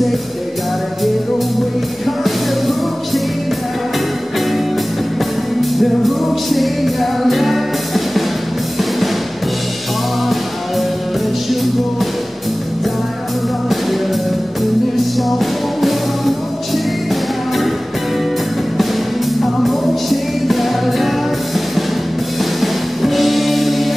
they gotta get away. Cause the rookie now The rookie now Oh, I'll let you go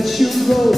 let you go.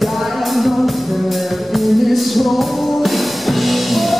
Die alone in this hole.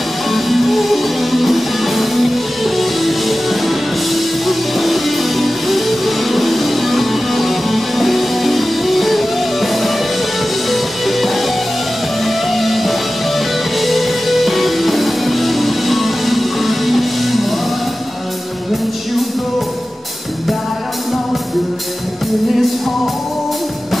This home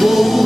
whoa.